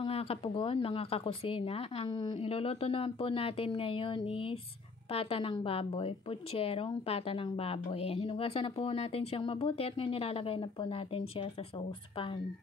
mga kapugon, mga kakusina. Ang iluluto naman po natin ngayon is pata ng baboy. Putserong pata ng baboy. Ayan, hinugasan na po natin siyang mabuti at ngayon nilalagay na po natin siya sa saucepan.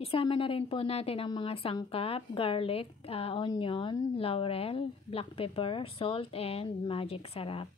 Isama na rin po natin ang mga sangkap, garlic, uh, onion, laurel, black pepper, salt, and magic sarap.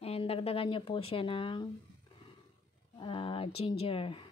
And dagdagan nyo po siya ng uh, ginger.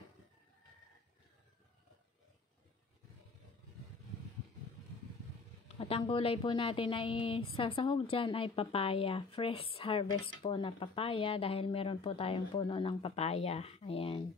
At ang gulay po natin ay sasahog dyan ay papaya. Fresh harvest po na papaya dahil meron po tayong puno ng papaya. Ayan.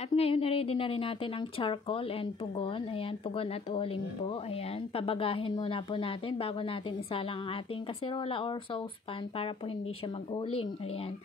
At ngayon, ready na rin natin ang charcoal and pugon. Ayan, pugon at uling po. Ayan, pabagahin muna po natin bago natin isalang ang ating kaserola or saucepan para po hindi siya mag-uling. Ayan.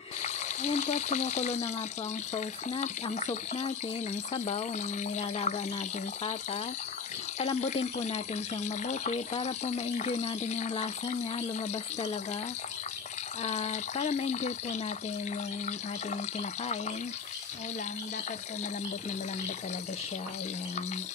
Ayan po at kumukulo na nga po ang sauce natin, ang soup natin, ang sabaw ng nilalaga natin pata. Palambutin po natin siyang mabuti para po ma-enjoy natin yung lasa niya, lumabas talaga. At para ma-enjoy po natin yung ating kinakain, ulam, dapat po malambot na malambot talaga siya. Ayan.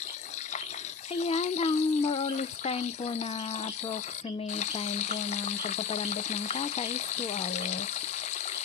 Ayan, ang more or less time po na approximate time po ng pagpapalambot ng tata is 2 hours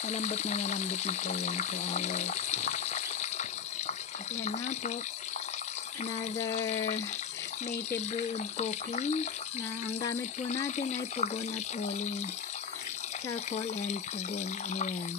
malambot na malambot na po yan 2 hours at yan na po another native way of cooking na ang gamit po natin ay pugon at uling charcoal and pugon. Ayan.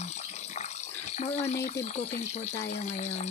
More on native cooking po tayo ngayon.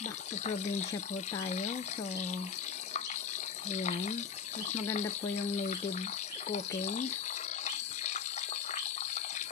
Back to probinsya po tayo. So ayan. Mas maganda po yung native cooking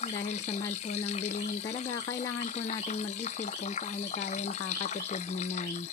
dahil sa mahal po ng bilihin talaga kailangan po natin mag-isip kung paano tayo makakatipid naman.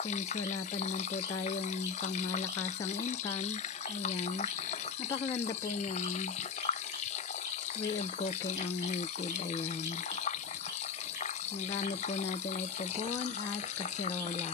Since wala pa naman po tayong pangmalakasang income ayan napakaganda po yung way of cooking ang native ayan. Magamit po natin ay pugon at kaserola.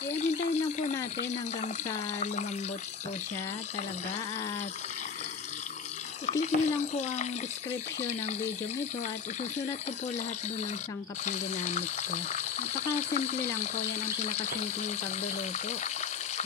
Ayan, hintayin lang po natin hanggang sa lumambot po siya talaga at i-click nyo lang po ang description ng video nito at isusulat ko po lahat doon ng sangkap na ginamit ko. Napaka-simple lang po. Yan ang pinaka-simple pagluluto.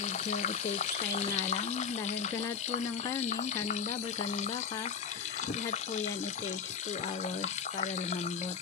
Medyo it takes time na lang dahil sa lahat po ng kanin, kanin baboy, kanin baka, lahat po yan it takes 2 hours para lumambot.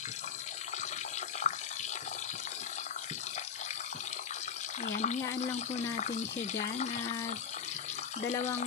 Ayan, hayaan lang po natin siya dyan at dalawang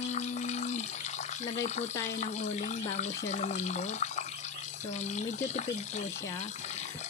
lagay po tayo ng uling bago siya lumambot. So, medyo tipid po siya.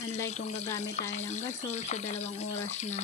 Unlike kung gagamit tayo ng gasol sa dalawang oras na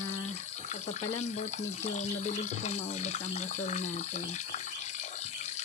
pagpapalambot, medyo mabilis po maubos ang gasol natin.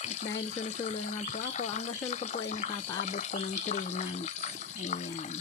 At dahil sulo-sulo naman po ako, ang gasol ko po ay nakapaabot ko ng 3 months. Ayan.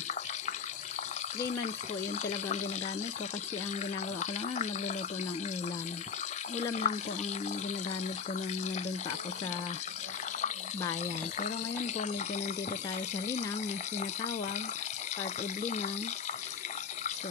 3 months po yun talaga ang ginagamit ko kasi ang ginagawa ko lang ay magluluto ng ulam ulam lang po ang ginagamit ko nung nandun pa ako sa bayan. Pero ngayon po medyo nandito tayo sa linang na sinatawag part of linang so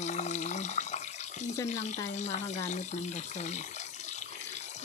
minsan lang tayong makagamit ng gasol.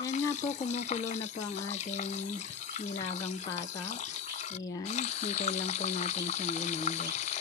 Yan nga po kumukulo na po ang ating nilagang pata. Ayan hintay lang po natin siyang lumambot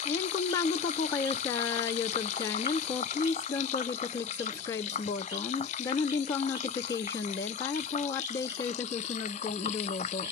Ayan, kung bago pa po kayo sa YouTube channel ko, please don't forget to click subscribe button. Ganon din po ang notification bell para po update kayo sa susunod kong iluluto.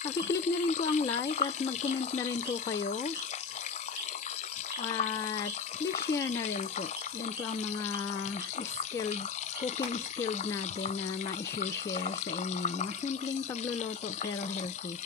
Pakiclick na rin po ang like at mag-comment na rin po kayo. At please share na rin po. Yan po ang mga skilled, cooking skilled natin na ma-share sa inyo. Mga simpleng pagluluto pero healthy.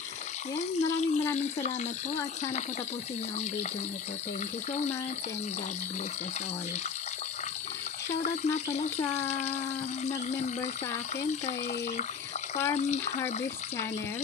Yan, maraming maraming salamat po at sana po tapusin niyo ang video nito. Thank you so much and God bless us all. Shoutout nga pala sa nag-member sa akin kay Farm Harvest Channel.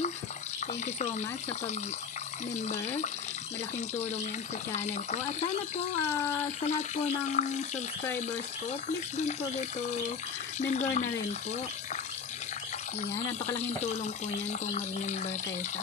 Thank you so much sa pag-member. Malaking tulong yan sa channel ko. At sana po uh, sa lahat po ng subscribers ko, please don't forget to member na rin po. Ayan, napakalaking tulong po yan kung mag-member kayo sa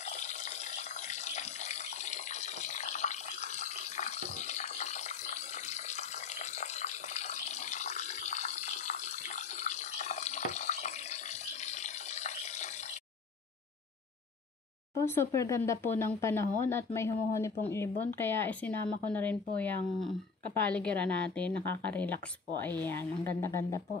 po, super ganda po ng panahon at may humuhuni pong ibon. Kaya isinama ko na rin po yung kapaligiran natin. Nakaka-relax po. Ayan, ang ganda-ganda po.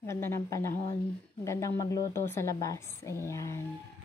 Ganda ng panahon. Gandang magluto sa labas. Ayan.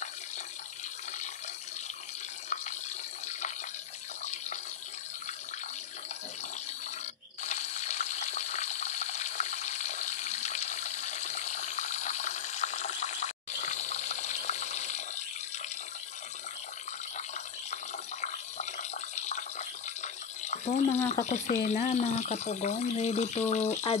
Po mga kakusina, mga kapugon, ready to add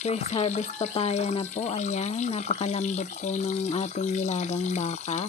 first harvest papaya na po. Ayan, napakalambot po ng ating nilagang baka.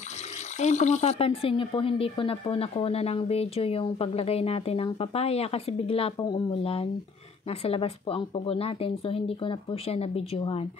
Ayan, kung mapapansin nyo po, hindi ko na po nakuna ng video yung paglagay natin ng papaya kasi bigla pong umulan. Nasa labas po ang pugo natin, so hindi ko na po siya nabidyuhan.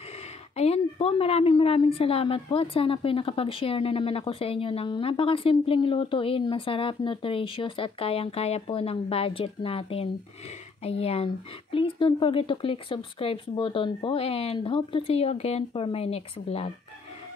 Ayan po, maraming maraming salamat po at sana po yung nakapag-share na naman ako sa inyo ng napakasimpleng lutuin, masarap, nutritious at kayang-kaya po ng budget natin. Ayan. Please don't forget to click subscribe button po and hope to see you again for my next vlog.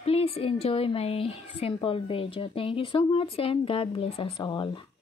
Please enjoy my simple video. Thank you so much and God bless us all.